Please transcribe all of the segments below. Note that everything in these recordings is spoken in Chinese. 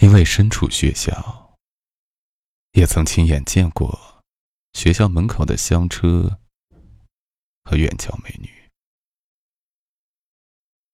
因为身处学校，也曾亲眼见过学校门口的香车和远郊美女，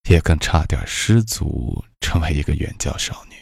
也更差点失足成为一个远郊少女。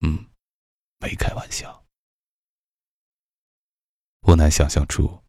嗯，没开玩笑。不难想象出，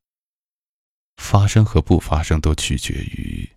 发生和不发生都取决于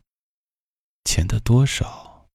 钱的多少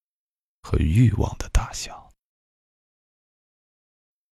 和欲望的大小。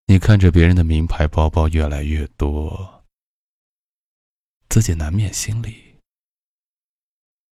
你看着别人的名牌包包越来越多，自己难免心里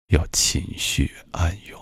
有情绪暗涌。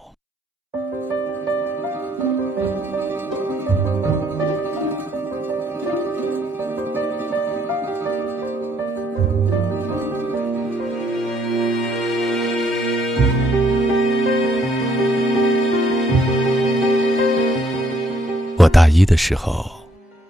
我大一的时候。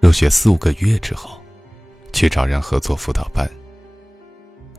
入学四五个月之后，去找人合作辅导班。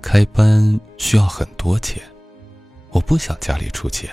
开班需要很多钱，我不想家里出钱，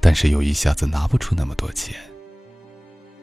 但是又一下子拿不出那么多钱。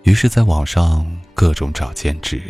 于是，在网上各种找兼职。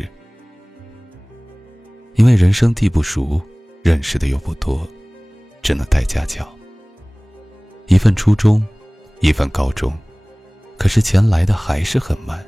因为人生地不熟，认识的又不多，只能带家教。一份初中，一份高中，可是钱来的还是很慢，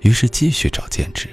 于是继续找兼职。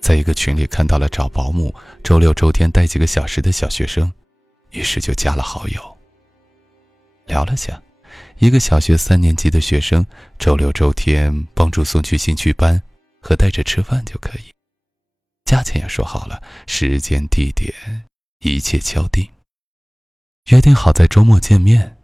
在一个群里看到了找保姆，周六周天带几个小时的小学生，于是就加了好友。聊了下，一个小学三年级的学生，周六周天帮助送去兴趣班和带着吃饭就可以，价钱也说好了，时间地点一切敲定。约定好在周末见面，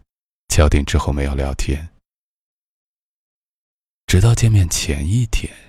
敲定之后没有聊天，直到见面前一天。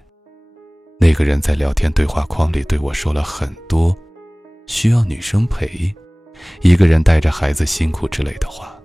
那个人在聊天对话框里对我说了很多，需要女生陪，一个人带着孩子辛苦之类的话。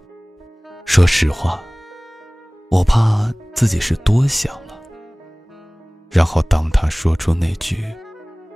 说实话，我怕自己是多想了。然后当他说出那句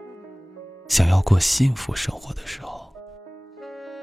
“想要过幸福生活”的时候，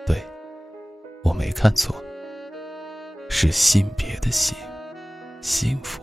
对，我没看错，是性别的性，幸福。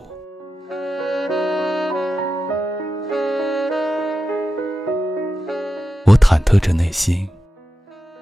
我忐忑着内心，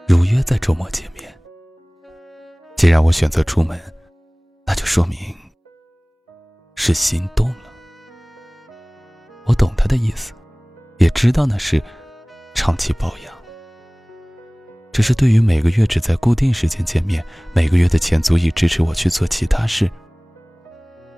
如约在周末见面。既然我选择出门，那就说明是心动了。我懂他的意思，也知道那是长期保养。只是对于每个月只在固定时间见面，每个月的钱足以支持我去做其他事，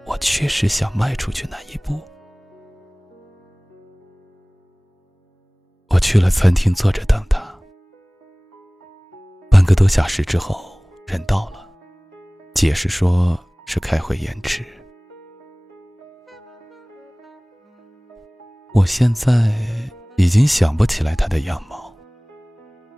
我确实想迈出去那一步。去了餐厅，坐着等他。半个多小时之后，人到了，解释说是开会延迟。我现在已经想不起来他的样貌，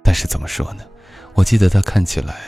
但是怎么说呢？我记得他看起来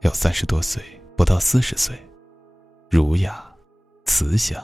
有三十多岁，不到四十岁，儒雅、慈祥。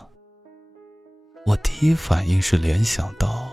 我第一反应是联想到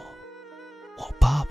我爸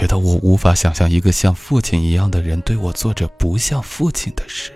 觉得我无法想象一个像父亲一样的人对我做着不像父亲的事，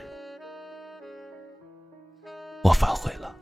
我反悔了，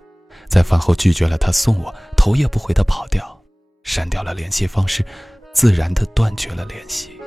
在饭后拒绝了他送我，头也不回的跑掉，删掉了联系方式，自然的断绝了联系。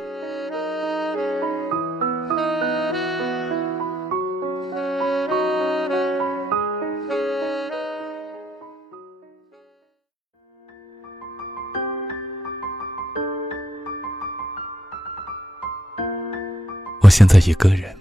我现在一个人，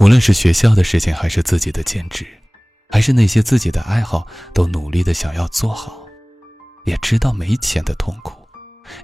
无论是学校的事情，还是自己的兼职，还是那些自己的爱好，都努力的想要做好。也知道没钱的痛苦，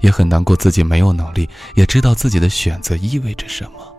也很难过自己没有能力，也知道自己的选择意味着什么。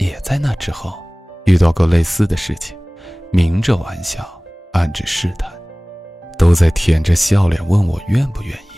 也在那之后，遇到过类似的事情，明着玩笑，暗着试探，都在舔着笑脸问我愿不愿意。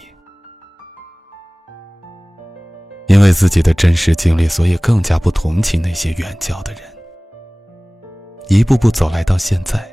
为自己的真实经历，所以更加不同情那些远交的人。一步步走来到现在，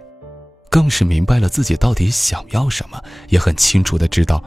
更是明白了自己到底想要什么，也很清楚的知道，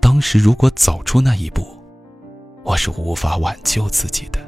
当时如果走出那一步，我是无法挽救自己的，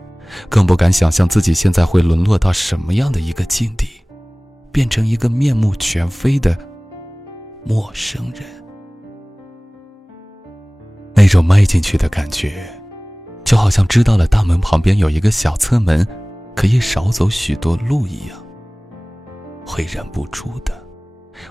更不敢想象自己现在会沦落到什么样的一个境地，变成一个面目全非的陌生人。那种迈进去的感觉，就好像知道了大门旁边有一个小侧门，可以少走许多路一样，会忍不住的。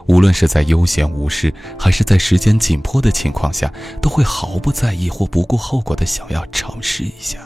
无论是在悠闲无事，还是在时间紧迫的情况下，都会毫不在意或不顾后果的想要尝试一下。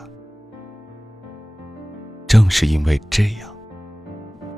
正是因为这样，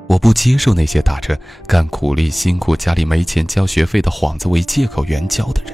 我不接受那些打着干苦力、辛苦、家里没钱交学费的幌子为借口援交的人，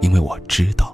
因为我知道，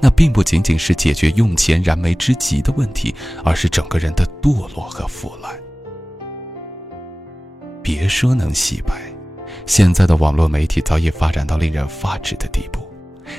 那并不仅仅是解决用钱燃眉之急的问题，而是整个人的堕落和腐烂。别说能洗白。现在的网络媒体早已发展到令人发指的地步，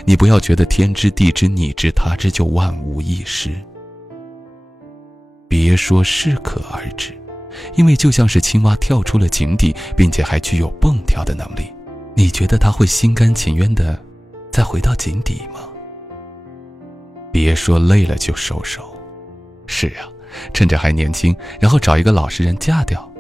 你不要觉得天知地知你知他知就万无一失。别说适可而止，因为就像是青蛙跳出了井底，并且还具有蹦跳的能力，你觉得他会心甘情愿的再回到井底吗？别说累了就收手，是啊，趁着还年轻，然后找一个老实人嫁掉。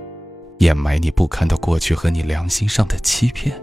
掩埋你不堪的过去和你良心上的欺骗。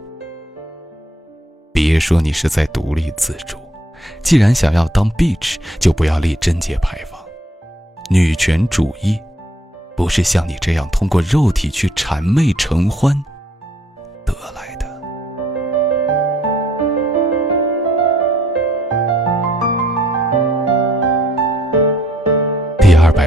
别说你是在独立自主，既然想要当 bitch，就不要立贞节牌坊。女权主义，不是像你这样通过肉体去谄媚承欢得来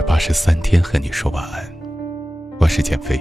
八十三天和你说晚安。我是减肥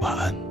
晚安。